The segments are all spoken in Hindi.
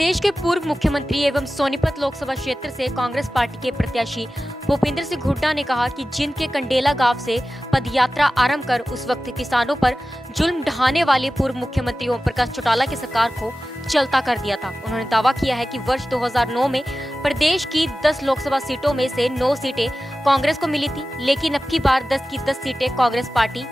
प्रदेश के पूर्व मुख्यमंत्री एवं सोनीपत लोकसभा क्षेत्र से कांग्रेस पार्टी के प्रत्याशी भूपेंद्र सिंह हुड्डा ने कहा कि जिंद के कंडेला गाँव से पदयात्रा आरंभ कर उस वक्त किसानों पर जुल्म ढहाने वाले पूर्व मुख्यमंत्री ओम प्रकाश चौटाला की सरकार को चलता कर दिया था। उन्होंने दावा किया है कि वर्ष 2009 में प्रदेश की 10 लोकसभा सीटों में से 9 सीटें कांग्रेस को मिली थी, लेकिन अब की बार 10 की 10 सीटें कांग्रेस पार्टी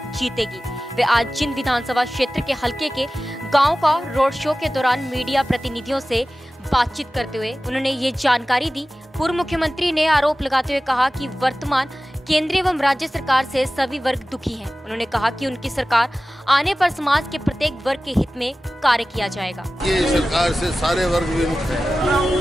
जीतेगी। वे आज जिन विधानसभा क्षेत्र के हल्के के गाँव का रोड शो के दौरान मीडिया प्रतिनिधियों से बातचीत करते हुए उन्होंने ये जानकारी दी। पूर्व मुख्यमंत्री ने आरोप लगाते हुए कहा कि वर्तमान केंद्र एवं राज्य सरकार से सभी वर्ग दुखी हैं। उन्होंने कहा कि उनकी सरकार आने पर समाज के प्रत्येक वर्ग के हित में कार्य किया जाएगा। ये सरकार से सारे वर्ग विमुक्त हैं।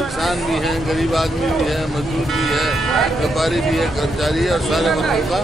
किसान भी हैं, गरीब आदमी भी है, मजदूर भी है, व्यापारी भी है, कर्मचारी और सारे वर्गों का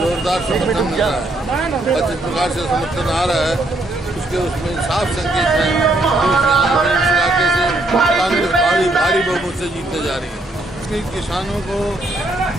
जोरदार समर्थन मिल रहा है। जिस प्रकार से समर्थन आ रहा है। उसके उसमें साफ़ संकेत है। से कांग्रेस भारी भारी बहुमत से जीतने जा रही है। कि किसानों को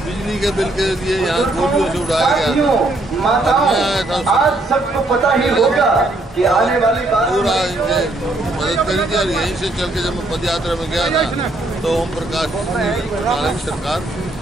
बिजली के बिल के लिए यहाँ गोलियों से उड़ाया गया था आज सबको पता ही होगा कि आने वाली पूरा इनसे मदद करी थी और यहीं से चल के जब मैं पद यात्रा में गया था तो ओम प्रकाश सरकार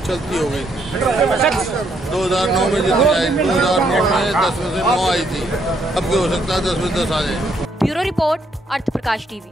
चलती हो गई थी। दो हज़ार नौ में जितनी आई दो हज़ार नौ में दस में से नौ आई थी। अब क्या हो सकता है दस में दस आ जाए? Bureau report Arth Prakash TV.